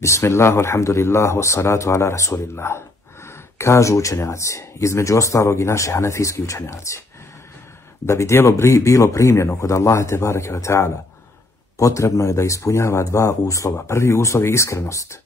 Bismillah, alhamdulillah, wassalatu ala rasulillah. Kažu učenjaci, između ostalog i naši hanefijski učenjaci, da bi dijelo bilo primljeno kod Allaha te barake wa ta'ala, potrebno je da ispunjava dva uslova. Prvi uslov je iskrenost,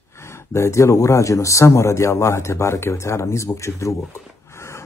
da je dijelo urađeno samo radi Allaha te barake wa ta'ala, ni zbog čeg drugog.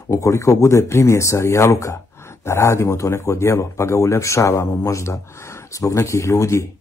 Ukoliko bude primjesa i jaluka, da radimo to neko dijelo, pa ga uljepšavamo možda zbog nekih ljudi,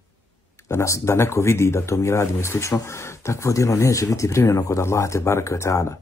da, nas, da neko vidi da to mi radimo i slično, takvo djelo neće biti primljeno kod Allaha te barakvetana.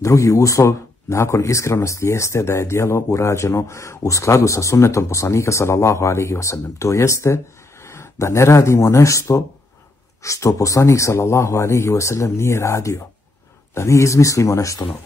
Drugi uslov nakon iskrenosti jeste da je djelo urađeno u skladu sa sunnetom poslanika sallallahu alaihi wasallam. To jeste da ne radimo nešto što poslanik sallallahu alaihi wasallam nije radio. Da mi izmislimo nešto novo.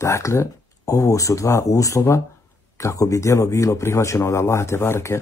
Dakle, ovo su dva uslova kako bi djelo bilo prihvaćeno od Allaha te barake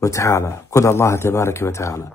wa ta'ala. Kod Allaha te barake wa ta'ala.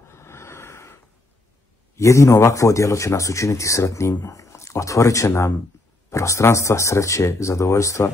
Jedino ovakvo djelo će nas učiniti sretnim, otvorit će nam prostranstva sreće, zadovoljstva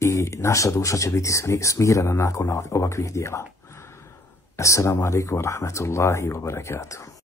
i naša duša će biti smirana nakon ovakvih djela. Assalamu alaikum wa rahmatullahi wa barakatuh.